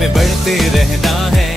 में बढ़ते रहना है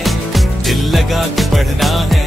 दिल लगा के पढ़ना है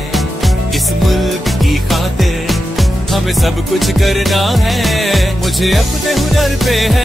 इस मुल्क की खातिर हमें सब कुछ करना है। मुझे अपने हुनर पे है।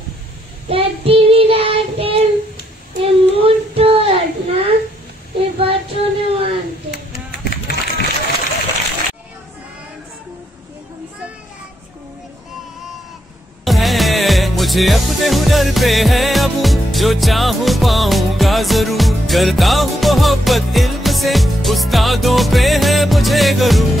मुझे अपने हुनर पे है अब, जो चाहूँ पाऊँगा ज़रूर। करता हूँ मोहब्बत इल्म से, उस्तादों पे है मुझे गरूर।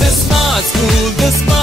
दसमा स्कूल दसमा